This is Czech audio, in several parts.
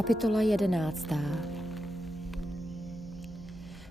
Kapitola jedenáctá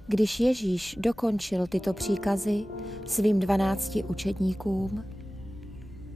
Když Ježíš dokončil tyto příkazy svým dvanácti učedníkům,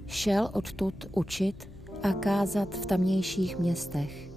šel odtud učit a kázat v tamnějších městech.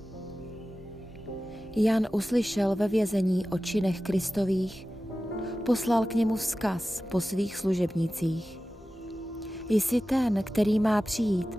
Jan uslyšel ve vězení o činech Kristových, poslal k němu vzkaz po svých služebnicích. Jsi ten, který má přijít,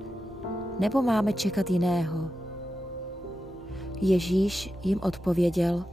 nebo máme čekat jiného? Ježíš jim odpověděl,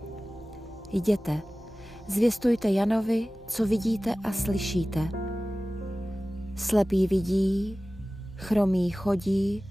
jděte, zvěstujte Janovi, co vidíte a slyšíte. Slepí vidí, chromí chodí,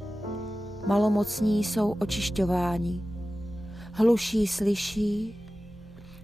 malomocní jsou očišťováni, hluší slyší,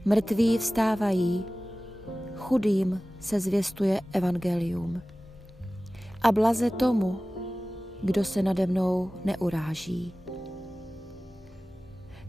mrtví vstávají, chudým se zvěstuje evangelium. A blaze tomu, kdo se nade mnou neuráží.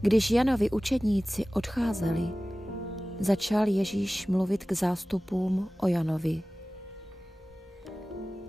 Když Janovi učedníci odcházeli, začal Ježíš mluvit k zástupům o Janovi.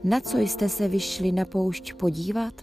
Na co jste se vyšli na poušť podívat?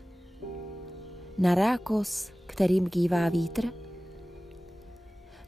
Na rákos, kterým kývá vítr?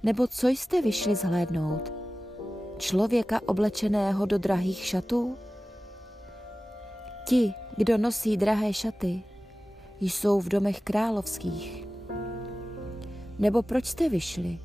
Nebo co jste vyšli zhlédnout? Člověka oblečeného do drahých šatů? Ti, kdo nosí drahé šaty, jsou v domech královských. Nebo proč jste vyšli?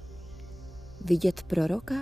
Vidět proroka?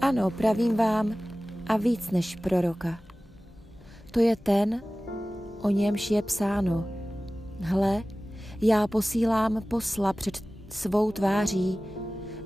Ano, pravím vám, a víc než proroka. To je ten, o němž je psáno. Hle, já posílám posla před svou tváří,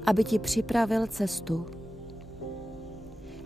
aby ti připravil cestu.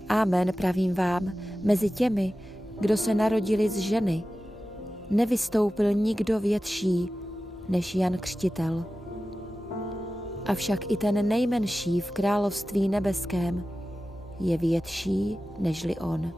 Amen, pravím vám, mezi těmi, kdo se narodili z ženy, nevystoupil nikdo větší než Jan Křtitel. Avšak i ten nejmenší v království nebeském je větší nežli on.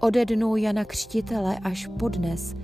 Ode dnů Jana Křtitele až podnes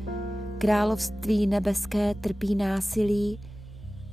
království nebeské trpí násilí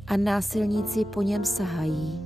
a násilníci po něm sahají.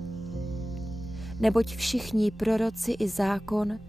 Neboť všichni proroci i zákon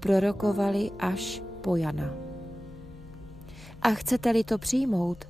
prorokovali až po Jana. A chcete-li to přijmout,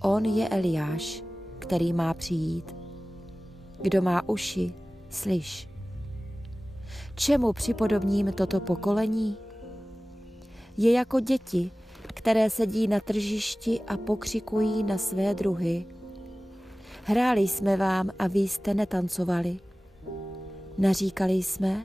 on je Eliáš, který má přijít. Kdo má uši, slyš. Čemu připodobním toto pokolení? Je jako děti, které sedí na tržišti a pokřikují na své druhy. Hráli jsme vám a vy jste netancovali. Naříkali jsme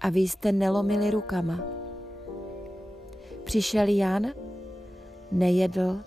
a vy jste nelomili rukama. Přišel Jan, nejedl,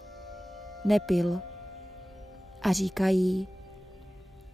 nepil a říkají,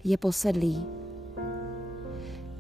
je posedlý.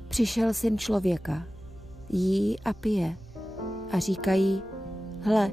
Přišel syn člověka, jí a pije a říkají, hle,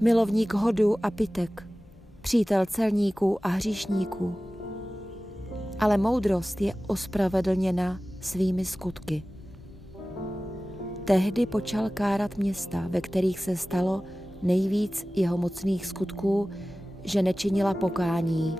milovník hodu a pitek, přítel celníků a hříšníků. Ale moudrost je ospravedlněna svými skutky. Tehdy počal kárat města, ve kterých se stalo nejvíc jeho mocných skutků, že nečinila pokání.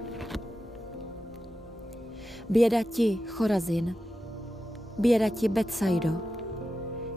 Běda ti, Chorazin, běda ti, Betsaido,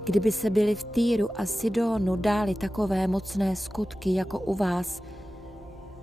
kdyby se byli v Týru a Sidonu dáli takové mocné skutky jako u vás,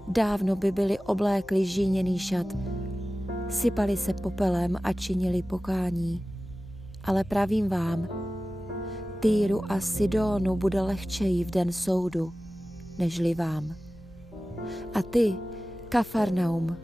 dávno by byli oblékli žíněný šat, sypali se popelem a činili pokání. Ale pravím vám, Týru a Sidonu bude lehčeji v den soudu, nežli vám. A ty, Kafarnaum,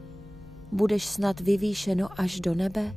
budeš snad vyvýšeno až do nebe?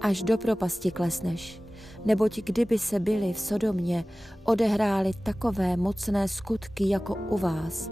Až do propasti klesneš, neboť kdyby se byli v Sodomě odehráli takové mocné skutky jako u vás,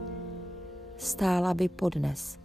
stála by podnes.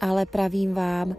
Ale pravím vám,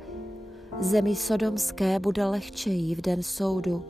zemi sodomské bude lehčeji v den soudu,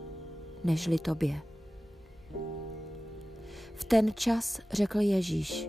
nežli tobě. V ten čas řekl Ježíš,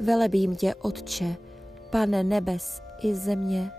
Velebím tě, Otče, Pane nebes i země,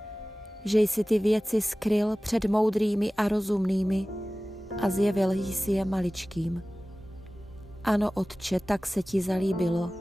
že jsi ty věci skryl před moudrými a rozumnými a zjevil jsi je maličkým. Ano, Otče, tak se ti zalíbilo.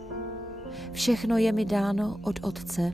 Všechno je mi dáno od Otce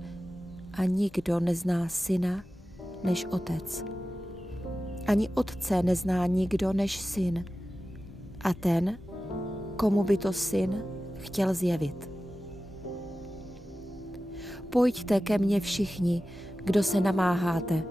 a nikdo nezná syna než Otec. Ani Otce nezná nikdo než syn a ten, komu by to syn chtěl zjevit. Pojďte ke mně všichni, kdo se namáháte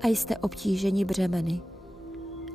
a jste obtíženi břemeny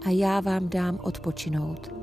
a já vám dám odpočinout.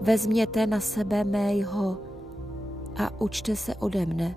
Vezměte na sebe mého a učte se ode mne,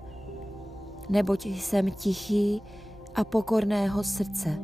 neboť jsem tichý a pokorného srdce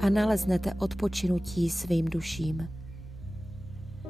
a naleznete odpočinutí svým duším.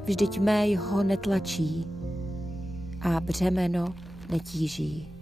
Vždyť mého netlačí a břemeno netíží.